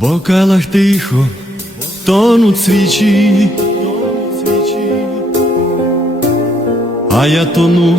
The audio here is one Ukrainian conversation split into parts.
бокалах тихо тонуть свічі, а я тону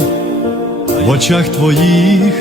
в очах твоїх,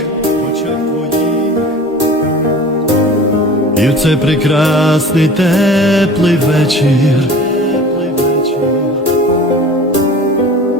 і в цей прекрасний теплий вечір.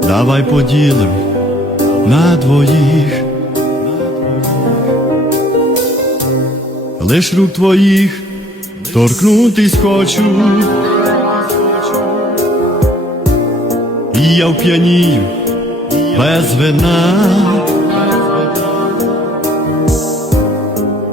Давай поділим на двоїх. Лиш рук твоїх торкнутись хочу, і я вп'янію без вина.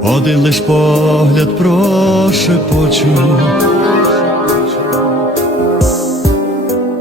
Один лиш погляд прошепочу,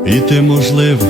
і ти, можливо,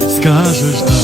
скажеш да,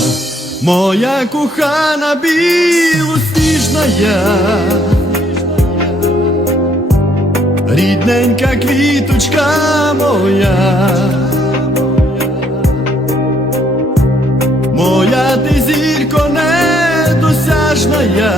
моя кохана білосніжна я. Рідненька квіточка моя, моя ти зірко недосяжна я,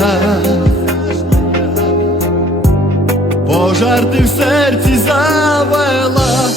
пожар ти в серці завела,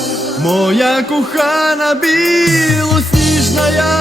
моя кохана білосніжна я,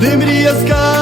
ти мрія сказка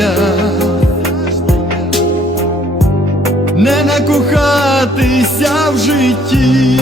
недосяжна не накохатися в житті.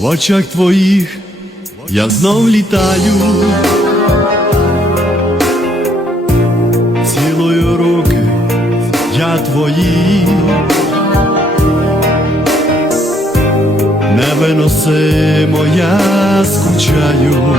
В очах твоїх я знов літаю, цілую руки я твої, невиносимо я скучаю.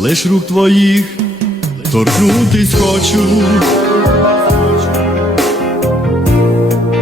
Лиш рук твоїх торкнутись хочу,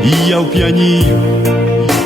і я вп'янію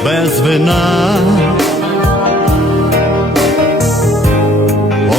без вина,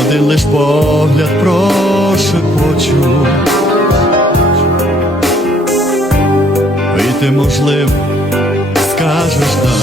один лиш погляд прошепочу, і ти, можливо, скажеш да,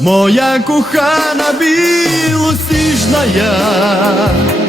моя кохана білосніжна я.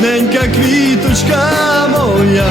Рідненька квіточка моя,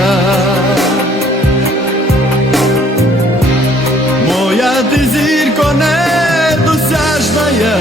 моя ти зірко недосяжна я,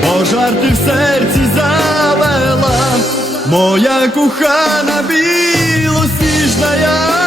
пожар ти в серці завела, моя кохана білосніжна я,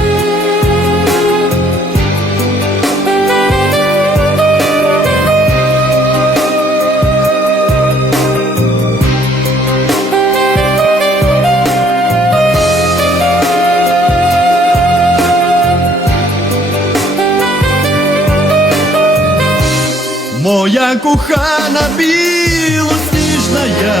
Моя кохана білосніжна. Я,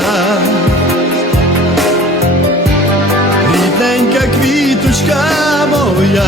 рідненька квіточка моя,